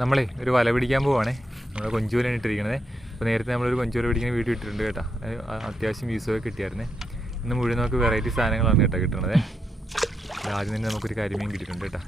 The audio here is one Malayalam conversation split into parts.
നമ്മളേ ഒരു വല പിടിക്കാൻ പോവാണേ. നമ്മളെ കൊഞ്ചൂരാണ് ഇട്ടിരിക്കണത്. അപ്പോൾ നേരത്തെ നമ്മളൊരു കൊഞ്ചൂര പിടിക്കുന്ന വീഡിയോ ഇട്ടിട്ടുണ്ട് കേട്ടോ. അത്യാവശ്യം വ്യൂസൊക്കെ കിട്ടിയായിരുന്നേ. ഇന്ന് മുഴുവൻ നമുക്ക് വെറൈറ്റി സാധനങ്ങളാണ് കേട്ടോ കിട്ടണത്. ആദ്യം തന്നെ നമുക്കൊരു കരിമീൻ കിട്ടിയിട്ടുണ്ട് കേട്ടോ.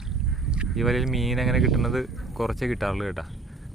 ഈ വലയിൽ മീൻ അങ്ങനെ കിട്ടുന്നത് കുറച്ചേ കിട്ടാറുള്ളൂ കേട്ടോ.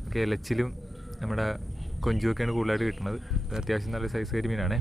ഒക്കെ ഇലച്ചിലും നമ്മുടെ കൊഞ്ചുമൊക്കെയാണ് കൂടുതലായിട്ട് കിട്ടുന്നത് അത്യാവശ്യം നല്ല സൈസ് കരിമീനാണേ.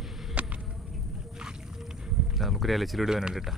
നമുക്കൊരു ഇലച്ചിലൂടെ വേണം കേട്ടോ.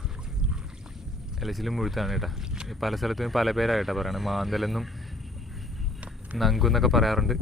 ഇലച്ചിലും മുഴുത്താണ് കേട്ടോ. പല സ്ഥലത്തും പല പേരാണ് കേട്ടോ പറയണത്. മാന്തലെന്നും നങ്കു എന്നൊക്കെ പറയാറുണ്ട്.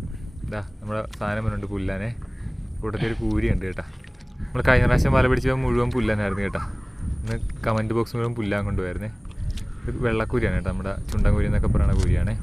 ഇതാ നമ്മുടെ സാധനം വരുന്നുണ്ട് പുല്ലാനെ. കൂട്ടത്തിൽ ഒരു കൂരിയുണ്ട് കേട്ടോ. നമ്മൾ കഴിഞ്ഞ പ്രാവശ്യം വല പിടിച്ചപ്പോൾ മുഴുവൻ പുല്ലാനായിരുന്നു കേട്ടോ. ഇന്ന് കമന്റ് ബോക്സ് മുഴുവൻ പുല്ലാൻ കൊണ്ടുപോയിരുന്നേ ഇത് വെള്ളക്കൂരിയാണ് കേട്ടോ നമ്മുടെ ചുണ്ടൻകൂരി എന്നൊക്കെ പറയുന്ന കൂരിയാണേ.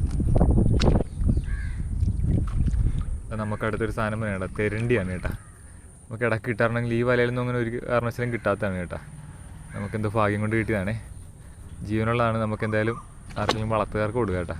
നമുക്ക് അടുത്തൊരു സാധനം വേണം കേട്ടോ തെരണ്ടിയാണ് കേട്ടോ. നമുക്ക് ഇടയ്ക്ക് കിട്ടാറുണ്ടെങ്കിൽ ഈ വലയിലൊന്നും അങ്ങനെ ഒരു കാരണവശാലും കിട്ടാത്തതാണ് കേട്ടോ. നമുക്കെന്തോ ഭാഗ്യം കൊണ്ട് കിട്ടിയതാണേ. ജീവനുള്ളതാണ് നമുക്കെന്തായാലും ആർക്കെങ്കിലും വളർത്തുകാർക്ക് കൊടുക്കാം കേട്ടോ.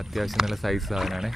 അത്യാവശ്യം നല്ല സൈസ് സാധനമാണ്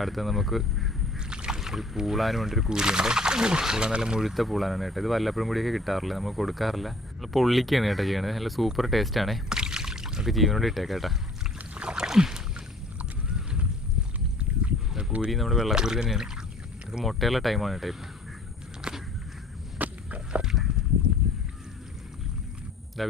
അടുത്ത് നമുക്ക് ഒരു പൂളാനും ഉണ്ട് ഒരു കൂരിയുണ്ട് പൂള നല്ല മുഴുത്ത പൂളാനാണ് കേട്ടോ. ഇത് വല്ലപ്പോഴും കൂടിയൊക്കെ കിട്ടാറില്ല നമ്മൾ കൊടുക്കാറില്ല. നമ്മൾ പൊള്ളിക്കാണ് കേട്ടോ ചെയ്യണത്. നല്ല സൂപ്പർ ടേസ്റ്റാണ് നമുക്ക് ജീവനോട് ഇട്ടേക്കാം കേട്ടോ. ഇത് കൂരി നമ്മുടെ വെള്ളക്കൂരി തന്നെയാണ്. നമുക്ക് മുട്ടയുള്ള ടൈമാണ് കേട്ടോ ഇപ്പം.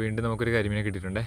വീണ്ടും നമുക്കൊരു കരിമീനെ കിട്ടിയിട്ടുണ്ടേ.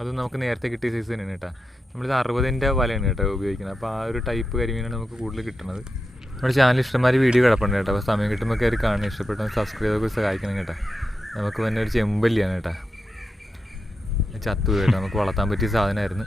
അത് നമുക്ക് നേരത്തെ കിട്ടിയ സൈസ് തന്നെയാണ് കേട്ടോ. നമ്മളിത് അറുപതിന്റെ വലയാണ് കേട്ടോ ഉപയോഗിക്കുന്നത്. അപ്പോൾ ആ ഒരു ടൈപ്പ് കരിമീനാണ് നമുക്ക് കൂടുതൽ കിട്ടുന്നത് നമ്മുടെ ചാനൽ ഇഷ്ടംമാതിരി വീഡിയോ കിടപ്പുണ്ട് കേട്ടോ. അപ്പോൾ സമയം കിട്ടുമ്പോൾ കയറി കാണാൻ ഇഷ്ടപ്പെട്ടാൽ സബ്സ്ക്രൈബ് ഒക്കെ സഹായിക്കണം കേട്ടോ. നമുക്ക് തന്നെ ഒരു ചെമ്പല്ലിയാണ് കേട്ടോ. ചത്തു കേട്ടോ. നമുക്ക് വളർത്താൻ പറ്റിയ സാധനമായിരുന്നു.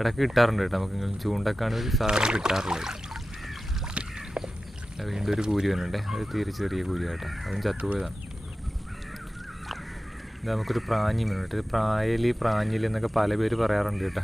ഇടയ്ക്ക് കിട്ടാറുണ്ട് കേട്ടോ. നമുക്ക് ചൂണ്ടക്കാണ് സാധനം കിട്ടാറുള്ളത്. വീണ്ടും ഒരു കൂരി വന്നുണ്ടേ അത് തീരെ ചെറിയ കൂരി കേട്ടോ. അതും ചത്തുപോയതാണ് നമുക്കൊരു പ്രാഞ്ഞി മീനുണ്ട് പ്രായലി പ്രാഞ്ഞിൽ എന്നൊക്കെ പല പേര് പറയാറുണ്ട് കേട്ടോ.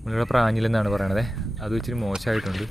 നമ്മളിവിടെ പ്രാഞ്ഞിൽ എന്നാണ് പറയണത്? അത് ഇച്ചിരി മോശമായിട്ടുണ്ട്.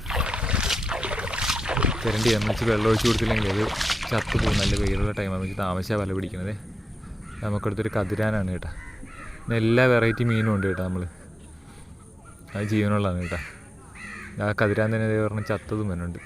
തിരണ്ടി വെച്ച് വെള്ളം ഒഴിച്ച് കൊടുത്തില്ലെങ്കിൽ അത് ചത്തു പോകും. നല്ല വെയിലുള്ള ടൈമാണ് വെച്ച് താമസിച്ചാൽ വല പിടിക്കുന്നത് നമുക്കടുത്തൊരു കതിരാനാണ് കേട്ടോ. എല്ലാ വെറൈറ്റി മീനും ഉണ്ട് കേട്ടോ നമ്മൾ അത് ജീവനുള്ളതാണ് കേട്ടോ. ആ കതിരാൻ തന്നെ ഇതേ പറഞ്ഞ ചത്തതും വരുന്നുണ്ട്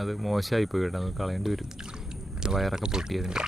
അത് മോശമായിപ്പോയി കേട്ടോ. നമുക്ക് കളയേണ്ടി വരും. വയറൊക്കെ പൊട്ടിയതിന്റെ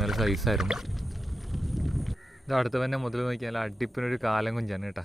നല്ല സൈസായിരുന്നു ഇത് അടുത്ത് തന്നെ മുതൽ നോക്കിയാൽ അടിപ്പിനൊരു കാലം കുഞ്ചാണ് കേട്ടോ.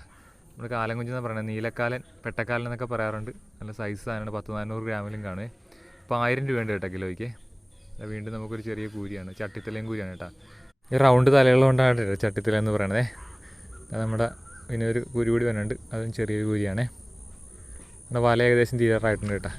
നമ്മൾ കാലം കുഞ്ചെന്ന് പറയുന്നത് നീലക്കാലൻ പെട്ടക്കാലൻ എന്നൊക്കെ പറയാറുണ്ട്. നല്ല സൈസ് സാധനമാണ്. പത്ത് നാനൂറ് ഗ്രാമിലും കാണുമേ അപ്പോൾ ആയിരം രൂപയുണ്ട് കേട്ടോ കിലോയ്ക്ക്. വീണ്ടും നമുക്കൊരു ചെറിയ കൂരിയാണ്. ചട്ടിത്തലയും കൂരിയാണ് കേട്ടോ. ഈ റൗണ്ട് തലകളുകൊണ്ടാണ് കേട്ടോ ചട്ടിത്തല എന്ന് പറയണതേ. നമ്മുടെ പിന്നെ ഒരു കുരി കൂടി വരുന്നുണ്ട് അതും ചെറിയൊരു കൂരിയാണേ. നമ്മുടെ വല ഏകദേശം തീരാറായിട്ടുണ്ട് കേട്ടോ.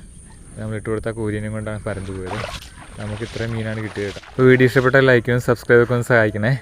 നമ്മൾ ഇട്ട് കൊടുത്ത കൂരിനെയും കൊണ്ടാണ് പരന്ത് പോയത്. നമുക്ക് ഇത്രയും മീനാണ് കിട്ടിയത് കേട്ടോ. അപ്പോൾ വീഡിയോ ഇഷ്ടപ്പെട്ട ലൈക്കും സബ്സ്ക്രൈബൊക്കെ ഒന്ന് സഹായിക്കണേ.